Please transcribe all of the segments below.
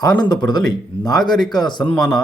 ಆನಂದಪುರದಲ್ಲಿ ನಾಗರಿಕ ಸನ್ಮಾನ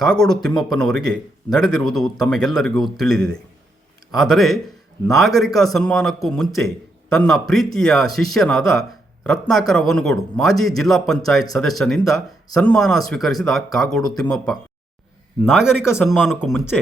ಕಾಗೋಡು ತಿಮ್ಮಪ್ಪನವರಿಗೆ ನಡೆದಿರುವುದು ತಮಗೆಲ್ಲರಿಗೂ ತಿಳಿದಿದೆ. ಆದರೆ ನಾಗರಿಕ ಸನ್ಮಾನಕ್ಕೂ ಮುಂಚೆ ತನ್ನ ಪ್ರೀತಿಯ ಶಿಷ್ಯನಾದ ರತ್ನಾಕರ ವನಗೋಡು ಮಾಜಿ ಜಿಲ್ಲಾ ಪಂಚಾಯತ್ ಸದಸ್ಯನಿಂದ ಸನ್ಮಾನ ಸ್ವೀಕರಿಸಿದ ಕಾಗೋಡು ತಿಮ್ಮಪ್ಪ. ನಾಗರಿಕ ಸನ್ಮಾನಕ್ಕೂ ಮುಂಚೆ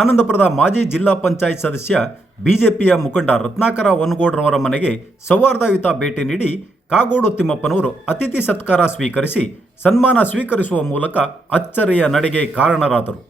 ಆನಂದಪುರದ ಮಾಜಿ ಜಿಲ್ಲಾ ಪಂಚಾಯತ್ ಸದಸ್ಯ ಬಿಜೆಪಿಯ ಮುಖಂಡ ರತ್ನಾಕರ ವನಗೋಡ್ರವರ ಮನೆಗೆ ಸೌಹಾರ್ದಯುತ ಭೇಟಿ ನೀಡಿ ಕಾಗೋಡು ತಿಮ್ಮಪ್ಪನವರು ಅತಿಥಿ ಸತ್ಕಾರ ಸ್ವೀಕರಿಸಿ ಸನ್ಮಾನ ಸ್ವೀಕರಿಸುವ ಮೂಲಕ ಅಚ್ಚರಿಯ ನಡೆಗೆ ಕಾರಣರಾದರು.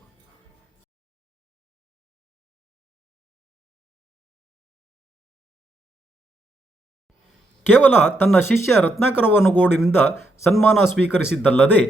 ಕೇವಲ ತನ್ನ ಶಿಷ್ಯ ರತ್ನಾಕರ ವನಗೋಡಿನಿಂದ ಸನ್ಮಾನ ಸ್ವೀಕರಿಸಿದ್ದಲ್ಲದೆ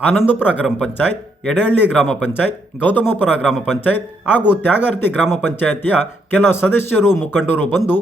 ಆನಂದಪುರ ಗ್ರಾಮ ಪಂಚಾಯತ್, ಎಡೆಹಳ್ಳಿ ಗ್ರಾಮ ಪಂಚಾಯತ್, ಗೌತಮಪುರ ಗ್ರಾಮ ಪಂಚಾಯತ್ ಹಾಗೂ ತ್ಯಾಗಾರ್ತಿ ಗ್ರಾಮ ಪಂಚಾಯತಿಯ ಕೆಲ ಸದಸ್ಯರು ಮುಖಂಡರು ಬಂದು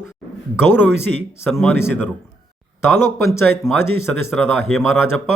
ಗೌರವಿಸಿ ಸನ್ಮಾನಿಸಿದರು. ತಾಲೂಕ್ ಪಂಚಾಯತ್ ಮಾಜಿ ಸದಸ್ಯರಾದ ಹೇಮರಾಜಪ್ಪ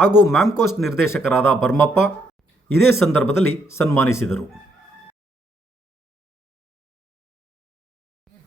ಹಾಗೂ ಮ್ಯಾಮ್ಕೋಸ್ಟ್ ನಿರ್ದೇಶಕರಾದ ಬರ್ಮಪ್ಪ ಇದೇ ಸಂದರ್ಭದಲ್ಲಿ ಸನ್ಮಾನಿಸಿದರು.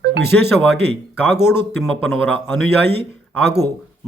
ವಿಶೇಷವಾಗಿ ಕಾಗೋಡು ತಿಮ್ಮಪ್ಪನವರ ಅನುಯಾಯಿ ಹಾಗೂ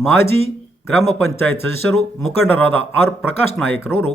ಮಾಜಿ ಗ್ರಾಮ ಪಂಚಾಯತ್ ಸದಸ್ಯರು ಮುಖಂಡರಾದ ಆರ್ ಪ್ರಕಾಶ್ ನಾಯಕರವರು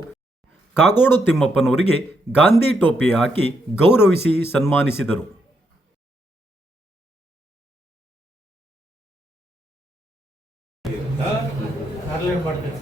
ಕಾಗೋಡು ತಿಮ್ಮಪ್ಪನವರಿಗೆ ಗಾಂಧಿ ಟೋಪಿ ಹಾಕಿ ಗೌರವಿಸಿ ಸನ್ಮಾನಿಸಿದರು. ಮಾಡ್ತೀನಿ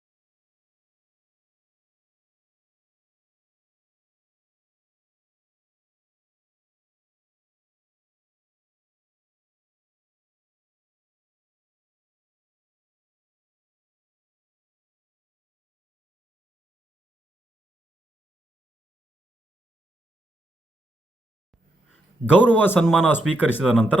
ಗೌರವ ಸನ್ಮಾನ ಸ್ವೀಕರಿಸಿದ ನಂತರ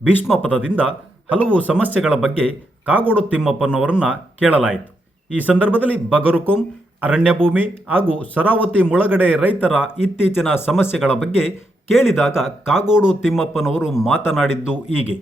ಭೀಷ್ಮ ಪದದಿಂದ ಹಲವು ಸಮಸ್ಯೆಗಳ ಬಗ್ಗೆ ಕಾಗೋಡು ತಿಮ್ಮಪ್ಪನವರನ್ನು ಕೇಳಲಾಯಿತು. ಈ ಸಂದರ್ಭದಲ್ಲಿ ಬಗರುಕುಂ ಅರಣ್ಯ ಭೂಮಿ ಹಾಗೂ ಸರಾವತಿ ಮುಳಗಡೆ ರೈತರ ಇತ್ತೀಚಿನ ಸಮಸ್ಯೆಗಳ ಬಗ್ಗೆ ಕೇಳಿದಾಗ ಕಾಗೋಡು ತಿಮ್ಮಪ್ಪನವರು ಮಾತನಾಡಿದ್ದು ಹೀಗೆ.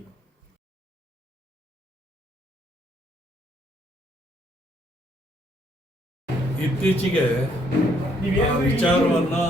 ಇತ್ತೀಚೆಗೆ ವಿಚಾರವನ್ನು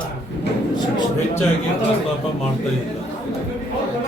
ಹೆಚ್ಚಾಗಿ ಪ್ರಸ್ತಾಪ ಮಾಡ್ತಾ ಇಲ್ಲ.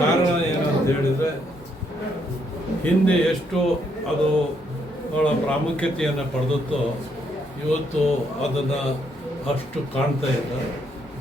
ಕಾರಣ ಏನಂತ ಹೇಳಿದರೆ, ಹಿಂದೆ ಎಷ್ಟು ಅದು ಬಹಳ ಪ್ರಾಮುಖ್ಯತೆಯನ್ನು ಪಡೆದತ್ತೋ, ಇವತ್ತು ಅದನ್ನು ಅಷ್ಟು ಕಾಣ್ತಾ ಇಲ್ಲ.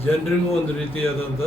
ಜನರಿಗೂ ಒಂದು ರೀತಿಯಾದಂಥ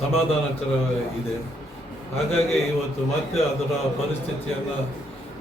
ಸಮಾಧಾನಕರ ಇದೆ. ಹಾಗಾಗಿ ಇವತ್ತು ಮತ್ತೆ ಅದರ ಪರಿಸ್ಥಿತಿಯನ್ನು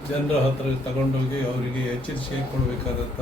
ಜನರ ಹತ್ರ ತಗೊಂಡೋಗಿ ಅವರಿಗೆ ಎಚ್ಚರಿಕೆ ಕೊಡಬೇಕಾದಂಥ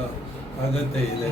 ಅಗತ್ಯ ಇದೆ.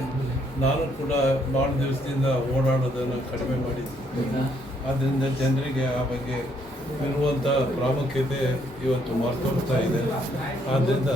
ನಾನು ಕೂಡ ಭಾಳ ದಿವಸದಿಂದ ಓಡಾಡೋದನ್ನು ಕಡಿಮೆ ಮಾಡಿದ್ದೀನಿ. ಆದ್ದರಿಂದ ಜನರಿಗೆ ಆ ಬಗ್ಗೆ ಇರುವಂಥ ಪ್ರಾಮುಖ್ಯತೆ ಇವತ್ತು ಮರ್ತೋಗ್ತಾ ಇದೆ. ಆದ್ದರಿಂದ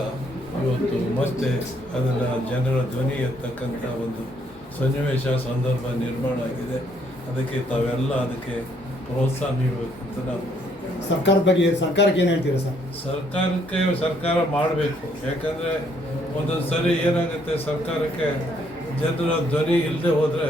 ಇವತ್ತು ಮತ್ತೆ ಅದನ್ನು ಜನರ ಧ್ವನಿ ಎತ್ತಕ್ಕಂಥ ಒಂದು ಸನ್ನಿವೇಶ, ಸಂದರ್ಭ ನಿರ್ಮಾಣ ಆಗಿದೆ. ಅದಕ್ಕೆ ತಾವೆಲ್ಲ ಅದಕ್ಕೆ ಪ್ರೋತ್ಸಾಹ ನೀಡಬೇಕು ನಾನು ಸರ್ಕಾರದ ಬಗ್ಗೆ ಸರ್ಕಾರಕ್ಕೆ ಏನು ಹೇಳ್ತೀರಾ ಸರ್? ಸರ್ಕಾರಕ್ಕೆ ಸರ್ಕಾರ ಮಾಡಬೇಕು. ಯಾಕಂದರೆ ಒಂದೊಂದು ಸರಿ ಏನಾಗುತ್ತೆ, ಸರ್ಕಾರಕ್ಕೆ ಜನರ ಧ್ವನಿ ಇಲ್ಲದೆ ಹೋದರೆ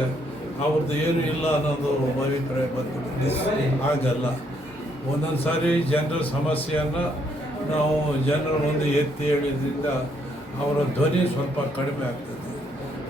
ಅವ್ರದ್ದು ಏನು ಇಲ್ಲ ಅನ್ನೋದು ಅಭಿಪ್ರಾಯ ಬಂದ್ಬಿಟ್ಟು ಆಗಲ್ಲ ಒಂದೊಂದು ಸಾರಿ ಜನರ ಸಮಸ್ಯೆಯನ್ನು ನಾವು ಜನರ ಮುಂದೆ ಎತ್ತಿ ಹೇಳಿದ್ರಿಂದ ಅವರ ಧ್ವನಿ ಸ್ವಲ್ಪ ಕಡಿಮೆ ಆಗ್ತದೆ.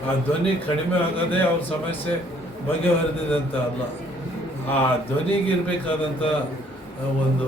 ಆ ಧ್ವನಿ ಕಡಿಮೆ ಆಗೋದೇ ಅವ್ರ ಸಮಸ್ಯೆ ಬಗೆಹರಿದಿದೆ ಅಂತ ಅಲ್ಲ. ಆ ಧ್ವನಿಗಿರಬೇಕಾದಂಥ ಒಂದು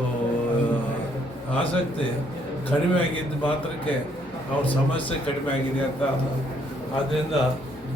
ಆಸಕ್ತಿ ಕಡಿಮೆ ಆಗಿದ್ದು ಮಾತ್ರಕ್ಕೆ ಅವ್ರ ಸಮಸ್ಯೆ ಕಡಿಮೆ ಆಗಿದೆ ಅಂತ ಆದ್ದರಿಂದ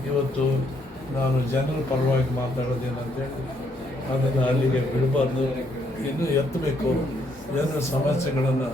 ಇವತ್ತು ನಾನು ಜನರ ಪರವಾಗಿ ಮಾತಾಡೋದೇನಂತೇಳಿ ಅದನ್ನು ಅಲ್ಲಿಗೆ ಬಿಡಬಾರ್ದು. ಇನ್ನೂ ಎತ್ತಬೇಕು. ಜನರ ಸಮಸ್ಯೆಗಳನ್ನು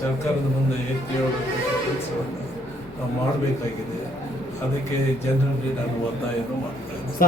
ಸರ್ಕಾರದ ಮುಂದೆ ಎತ್ತಿ ಹೇಳಬೇಕು ಕೆಲಸವನ್ನು ನಾವು ಮಾಡಬೇಕಾಗಿದೆ. ಅದಕ್ಕೆ ಜನರಲ್ಲಿ ನಾನು ಒತ್ತಾಯನ್ನು ಮಾಡ್ತಾ ಇದ್ದೀನಿ.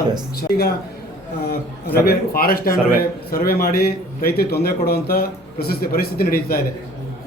ರವೆ ಫಾರೆಸ್ಟ್ ಸರ್ವೆ. ಸರ್ವೆ ಮಾಡಿ ರೈತರಿಗೆ ತೊಂದರೆ ಕೊಡುವಂಥ ಪ್ರಶಸ್ತಿ ಪರಿಸ್ಥಿತಿ ನಡೀತಾ ಇದೆ.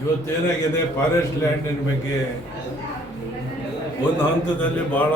ಇವತ್ತೇನಾಗಿದೆ? ಫಾರೆಸ್ಟ್ ಲ್ಯಾಂಡಿನ ಬಗ್ಗೆ ಒಂದು ಹಂತದಲ್ಲಿ ಭಾಳ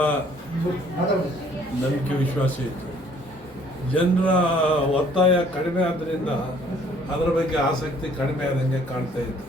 ನಂಬಿಕೆ ವಿಶ್ವಾಸ ಇತ್ತು. ಜನರ ಒತ್ತಾಯ ಕಡಿಮೆ ಆದ್ದರಿಂದ ಅದರ ಬಗ್ಗೆ ಆಸಕ್ತಿ ಕಡಿಮೆ ಆದಂಗೆ ಕಾಣ್ತಾ ಇತ್ತು.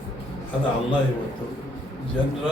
ಅದು ಅಲ್ಲ ಇವತ್ತು. ಜನರ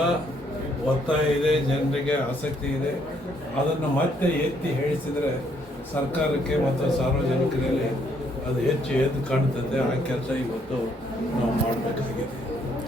ಒತ್ತಾಯ ಇದೆ ಜನರಿಗೆ ಆಸಕ್ತಿ ಇದೆ. ಅದನ್ನು ಮತ್ತೆ ಎತ್ತಿ ಹೇಳಿಸಿದರೆ ಸರ್ಕಾರಕ್ಕೆ ಮತ್ತು ಸಾರ್ವಜನಿಕರಲ್ಲಿ ಅದು ಹೆಚ್ಚು ಎದ್ದು ಕಾಣ್ತದೆ ಆ ಕೆಲಸ ಇವತ್ತು ನಾವು ಮಾಡಬೇಕಾಗಿದೆ.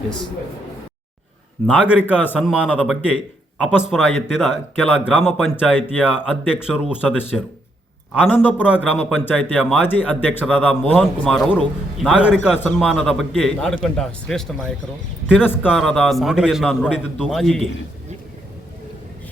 ಎಸ್ ನಾಗರಿಕ ಸನ್ಮಾನದ ಬಗ್ಗೆ ಅಪಸ್ವರ ಎತ್ತಿದ ಕೆಲ ಗ್ರಾಮ ಪಂಚಾಯಿತಿಯ ಅಧ್ಯಕ್ಷರು ಸದಸ್ಯರು. ಆನಂದಪುರ ಗ್ರಾಮ ಪಂಚಾಯಿತಿಯ ಮಾಜಿ ಅಧ್ಯಕ್ಷರಾದ ಮೋಹನ್ ಕುಮಾರ್ ಅವರು ನಾಗರಿಕ ಸನ್ಮಾನದ ಬಗ್ಗೆ ನಾಡಕಂಡ ಶ್ರೇಷ್ಠ ನಾಯಕರು. ತಿರಸ್ಕಾರದ ನುಡಿಯನ್ನ ನುಡಿದಿದ್ದು ಹೀಗೆ.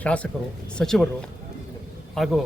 ಶಾಸಕರು ಸಚಿವರು ಹಾಗೂ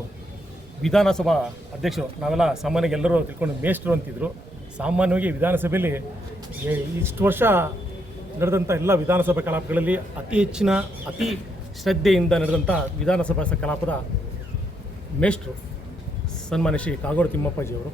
ವಿಧಾನಸಭಾ ಅಧ್ಯಕ್ಷರು, ನಾವೆಲ್ಲ ಸಾಮಾನ್ಯವಾಗಿ ಎಲ್ಲರೂ ತಿಳ್ಕೊಂಡು ಮೇಷ್ಟ್ರು ಅಂತಿದ್ರು. ಸಾಮಾನ್ಯವಾಗಿ ವಿಧಾನಸಭೆಯಲ್ಲಿ ಇಷ್ಟು ವರ್ಷ ನಡೆದಂಥ ಎಲ್ಲ ವಿಧಾನಸಭಾ ಕಲಾಪಗಳಲ್ಲಿ ಅತಿ ಹೆಚ್ಚಿನ, ಅತಿ ಶ್ರದ್ಧೆಯಿಂದ ನಡೆದಂಥ ವಿಧಾನಸಭಾ ಕಲಾಪದ ಮೇಷ್ಟ್ರು ಸನ್ಮಾನ್ಯ ಶ್ರೀ ಕಾಗೋಡು ತಿಮ್ಮಪ್ಪಾಜಿಯವರು.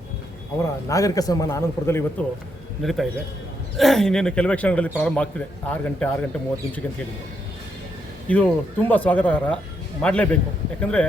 ಅವರ ನಾಗರಿಕ ಸನ್ಮಾನ ಆನಂದಪುರದಲ್ಲಿ ಇವತ್ತು ನಡೀತಾ ಇದೆ. ಇನ್ನೇನು ಕೆಲವೇ ಕ್ಷಣಗಳಲ್ಲಿ ಪ್ರಾರಂಭ ಆಗ್ತಿದೆ. ಆರು ಗಂಟೆ ಆರು ಗಂಟೆ ಮೂವತ್ತು ನಿಮಿಷಕ್ಕೆ ಅಂತ ಹೇಳಿದ್ರು. ಇದು ತುಂಬ ಸ್ವಾಗತಾರ್ಹ. ಮಾಡಲೇಬೇಕು. ಯಾಕಂದರೆ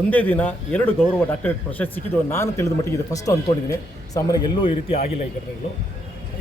ಒಂದೇ ದಿನ ಎರಡು ಗೌರವ ಡಾಕ್ಟರೇಟ್ ಪ್ರಶಸ್ತಿ ಸಿಕ್ಕಿದ್ದು ನಾನು ತಿಳಿದ ಮಟ್ಟಿಗೆ ಇದು ಫಸ್ಟ್ ಅಂದ್ಕೊಂಡಿದ್ದೀನಿ ಸಾಮಾನ್ಯ ಎಲ್ಲೂ ಈ ರೀತಿ ಆಗಿಲ್ಲ ಈ ಘಟನೆಗಳು.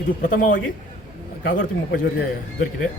ಇದು ಪ್ರಥಮವಾಗಿ ಕಾಗೋರ್ ತಿಮ್ಮಪ್ಪಾಜಿಯವರಿಗೆ ದೊರಕಿದೆ.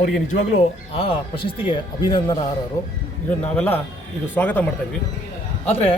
ಅವರಿಗೆ ನಿಜವಾಗ್ಲೂ ಆ ಪ್ರಶಸ್ತಿಗೆ ಅಭಿನಂದನಾರ್ಹರು ಇದು ನಾವೆಲ್ಲ ಇದು ಸ್ವಾಗತ ಮಾಡ್ತಾಯಿದ್ವಿ ಆದರೆ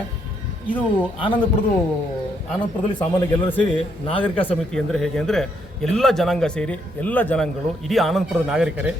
ಇದು ಆನಂದಪುರದು ಆನಂದಪುರದಲ್ಲಿ ಸಾಮಾನ್ಯ ಎಲ್ಲರೂ ಸೇರಿ ನಾಗರಿಕ ಸಮಿತಿ ಅಂದರೆ ಹೇಗೆ ಅಂದರೆ ಎಲ್ಲ ಜನಾಂಗ ಸೇರಿ ಎಲ್ಲ ಜನಾಂಗಗಳು, ಇಡೀ ಆನಂದಪುರದ ನಾಗರಿಕರೇ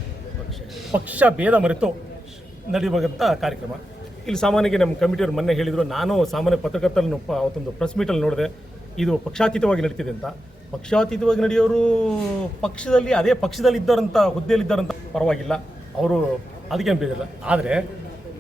ಪಕ್ಷ ಭೇದ ಮರೆತು ನಡೆಯುವಂಥ ಕಾರ್ಯಕ್ರಮ. ಇಲ್ಲಿ ಸಾಮಾನ್ಯವಾಗಿ ನಮ್ಮ ಕಮಿಟಿಯವರು ಮೊನ್ನೆ ಹೇಳಿದರು, ನಾನು ಸಾಮಾನ್ಯ ಪತ್ರಕರ್ತರನ್ನು ಅವತ್ತೊಂದು ಪ್ರೆಸ್ ಮೀಟಲ್ಲಿ ನೋಡಿದೆ. ಇದು ಪಕ್ಷಾತೀತವಾಗಿ ನಡೀತಿದೆ ಅಂತ. ಪಕ್ಷಾತೀತವಾಗಿ ನಡೆಯೋರು ಪಕ್ಷದಲ್ಲಿ, ಅದೇ ಪಕ್ಷದಲ್ಲಿ ಇದ್ದವರಂಥ ಹುದ್ದೆಯಲ್ಲಿದ್ದಾರಂತ ಪರವಾಗಿಲ್ಲ. ಅವರು ಅದಕ್ಕೇನು ಬೇಜಲ್ಲ ಆದರೆ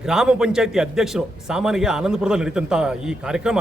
ಗ್ರಾಮ ಪಂಚಾಯತಿ ಅಧ್ಯಕ್ಷರು ಸಾಮಾನ್ಯಗೆ ಆನಂದಪುರದಲ್ಲಿ ನಡೀತಂಥ ಈ ಕಾರ್ಯಕ್ರಮ,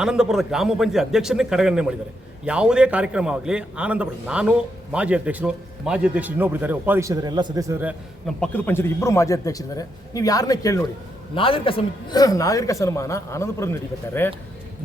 ಆನಂದಪುರದ ಗ್ರಾಮ ಪಂಚಾಯತಿ ಅಧ್ಯಕ್ಷರನ್ನೇ ಕಡೆಗಣನೆ ಮಾಡಿದ್ದಾರೆ. ಯಾವುದೇ ಕಾರ್ಯಕ್ರಮ ಆಗಲಿ ಆನಂದಪುರ ನಾನು ಮಾಜಿ ಅಧ್ಯಕ್ಷರು ಮಾಜಿ ಅಧ್ಯಕ್ಷರು ಇನ್ನೊಬ್ರು ಇದ್ದಾರೆ ಉಪಾಧ್ಯಕ್ಷರಿದ್ದಾರೆ ಎಲ್ಲ ಸದಸ್ಯರಿದ್ದಾರೆ ನಮ್ಮ ಪಕ್ಕದ ಪಂಚಾಯತಿ ಇಬ್ಬರು ಮಾಜಿ ಅಧ್ಯಕ್ಷರಿದ್ದಾರೆ ನೀವು ಯಾರನ್ನೇ ಕೇಳಿ ನೋಡಿ, ನಾಗರಿಕ ಸಮಿತಿ ನಾಗರಿಕ ಸನ್ಮಾನ ಆನಂದಪುರ ನಡೀಬೇಕಾದ್ರೆ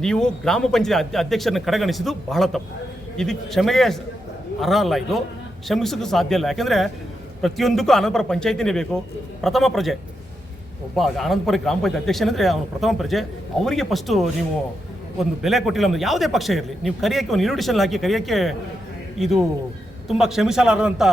ನೀವು ಗ್ರಾಮ ಪಂಚಾಯತಿ ಅಧ್ಯಕ್ಷರನ್ನ ಕಡೆಗಣಿಸಿದ್ದು ಬಹಳ ತಪ್ಪು. ಇದಕ್ಕೆ ಕ್ಷಮೆಗೆ ಅರ್ಹ ಅಲ್ಲ ಇದು ಕ್ಷಮಿಸೋಕ್ಕೂ ಸಾಧ್ಯ ಇಲ್ಲ. ಯಾಕೆಂದರೆ ಪ್ರತಿಯೊಂದಕ್ಕೂ ಆನಂದಪುರ ಪಂಚಾಯತಿನೇ ಬೇಕು. ಪ್ರಥಮ ಪ್ರಜೆ. ಒಬ್ಬ ಆನಂದಪುರ ಗ್ರಾಮ ಪಂಚಾಯತ್ ಅಧ್ಯಕ್ಷನಂದರೆ ಅವನು ಪ್ರಥಮ ಪ್ರಜೆ. ಅವರಿಗೆ ಫಸ್ಟು ನೀವು ಒಂದು ಬೆಲೆ ಕೊಟ್ಟಿಲ್ಲ ಅಂದ್ರೆ ಯಾವುದೇ ಪಕ್ಷ ಇರಲಿ. ನೀವು ಕರೆಯೋಕ್ಕೆ ಒಂದು ಇನ್ವಿಟೇಷನ್ ಹಾಕಿ ಕರೆಯೋಕ್ಕೆ ಇದು ತುಂಬ ಕ್ಷಮಿಸಲಾರದಂಥ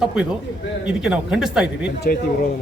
ತಪ್ಪು ಇದು. ಇದಕ್ಕೆ ನಾವು ಖಂಡಿಸ್ತಾ ಇದ್ದೀವಿ. ಪಂಚಾಯತಿ ವಿರೋಧ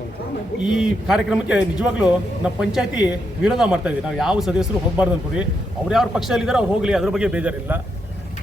ಈ ಕಾರ್ಯಕ್ರಮಕ್ಕೆ ನಿಜವಾಗ್ಲೂ ನಮ್ಮ ಪಂಚಾಯತಿ ವಿರೋಧ ಮಾಡ್ತಾ ಇದ್ದೀವಿ. ನಾವು ಯಾವ ಸದಸ್ಯರು ಹೋಗಬಾರ್ದು ಅಂದ್ಕೊಂಡ್ವಿ ಅವ್ರು ಯಾವ ಪಕ್ಷದಲ್ಲಿದ್ದಾರೆ ಅವ್ರು ಹೋಗಲಿ ಅದ್ರ ಬಗ್ಗೆ ಬೇಜಾರಿಲ್ಲ.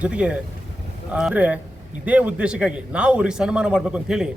ಜೊತೆಗೆ ಅಂದರೆ ಇದೇ ಉದ್ದೇಶಕ್ಕಾಗಿ ನಾವು ಅವ್ರಿಗೆ ಸನ್ಮಾನ ಮಾಡಬೇಕು ಅಂತ ಹೇಳಿ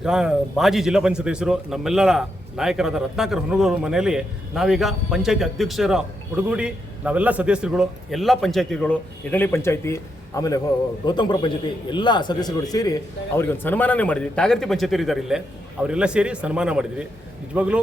ಗ್ರಾ- ಮಾಜಿ ಜಿಲ್ಲಾ ಪಂಚಾಯತ್ ಸದಸ್ಯರು ನಮ್ಮೆಲ್ಲರ ನಾಯಕರಾದ ರತ್ನಾಕರ್ ಹೊನಗೂರು ಮನೆಯಲ್ಲಿ ನಾವೀಗ ಪಂಚಾಯತಿ ಅಧ್ಯಕ್ಷರ ಹುಡುಗೂಡಿ ನಾವೆಲ್ಲ ಸದಸ್ಯರುಗಳು, ಎಲ್ಲ ಪಂಚಾಯತಿಗಳು ಎಡಳಿ ಪಂಚಾಯತಿ, ಆಮೇಲೆ ಗೌತಮಪುರ ಪಂಚಾಯತಿ ಎಲ್ಲ ಸದಸ್ಯರುಗಳು ಸೇರಿ ಅವ್ರಿಗೆ ಒಂದು ಸನ್ಮಾನನೇ ಮಾಡಿದ್ವಿ. ತಾಗರ್ತಿ ಪಂಚಾಯತಿಯರು ಇದ್ದಾರೆ ಇಲ್ಲೇ. ಅವರೆಲ್ಲ ಸೇರಿ ಸನ್ಮಾನ ಮಾಡಿದ್ವಿ. ನಿಜವಾಗ್ಲೂ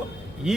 ಈ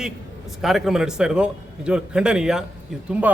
ಕಾರ್ಯಕ್ರಮ ನಡೆಸ್ತಾ ಇರೋದು ನಿಜವಾಗ್ಲೂ ಖಂಡನೀಯ. ಇದು ತುಂಬ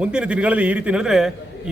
ಮುಂದಿನ ದಿನಗಳಲ್ಲಿ ಈ ರೀತಿ ನಡೆದರೆ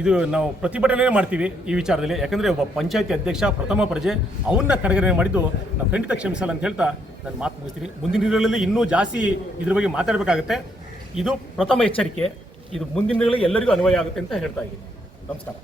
ಇದು ನಾವು ಪ್ರತಿಭಟನೆ ಮಾಡ್ತೀವಿ ಈ ವಿಚಾರದಲ್ಲಿ. ಯಾಕಂದರೆ ಒಬ್ಬ ಪಂಚಾಯತಿ ಅಧ್ಯಕ್ಷ ಪ್ರಥಮ ಪ್ರಜೆ ಅವನ್ನ ಕಡೆಗಣನೆ ಮಾಡಿದ್ದು ನಾವು ಖಂಡಿತ ಕ್ಷಮಿಸಲ್ಲ ಅಂತ ಹೇಳ್ತಾ ನಾನು ಮಾತು ಮುಗಿಸ್ತೀನಿ. ಮುಂದಿನ ದಿನಗಳಲ್ಲಿ ಇನ್ನೂ ಜಾಸ್ತಿ ಇದ್ರ ಬಗ್ಗೆ ಮಾತಾಡಬೇಕಾಗುತ್ತೆ. ಇದು ಪ್ರಥಮ ಎಚ್ಚರಿಕೆ. ಇದು ಮುಂದಿನ ದಿನಗಳಲ್ಲಿ ಎಲ್ಲರಿಗೂ ಅನ್ವಯ ಆಗುತ್ತೆ ಅಂತ ಹೇಳ್ತಾ ಇದ್ದೀನಿ. ನಮಸ್ಕಾರ.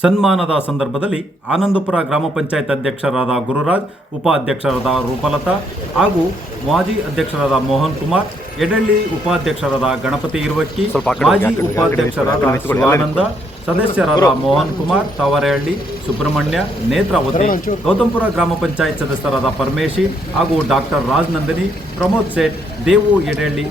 ಸನ್ಮಾನದ ಸಂದರ್ಭದಲ್ಲಿ ಆನಂದಪುರ ಗ್ರಾಮ ಪಂಚಾಯತ್ ಅಧ್ಯಕ್ಷರಾದ ಗುರುರಾಜ್, ಉಪಾಧ್ಯಕ್ಷರಾದ ರೂಪಲತಾ ಹಾಗೂ ಮಾಜಿ ಅಧ್ಯಕ್ಷರಾದ ಮೋಹನ್ ಕುಮಾರ್ ಎಡಳ್ಳಿ ಉಪಾಧ್ಯಕ್ಷರಾದ ಗಣಪತಿ ಇರುವಕ್ಕಿ ಮಾಜಿ ಉಪಾಧ್ಯಕ್ಷರಾದ ಶಿವಾನಂದ ಸದಸ್ಯರಾದ ಮೋಹನ್ ಕುಮಾರ್ ತಾವರೆಹಳ್ಳಿ ಸುಬ್ರಹ್ಮಣ್ಯ ನೇತ್ರಾವತಿ ಗೌತಮಪುರ ಗ್ರಾಮ ಪಂಚಾಯತ್ ಸದಸ್ಯರಾದ ಪರಮೇಶಿ ಹಾಗೂ ಡಾಕ್ಟರ್ ರಾಜನಂದಿನಿ ಪ್ರಮೋದ್ ಸೇಠ್ ದೇವು ಎಡಳ್ಳಿ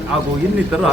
ಹಾಗೂ ಇನ್ನಿತರ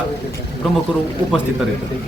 ಪ್ರಮುಖರು ಉಪಸ್ಥಿತರಿದ್ದರು.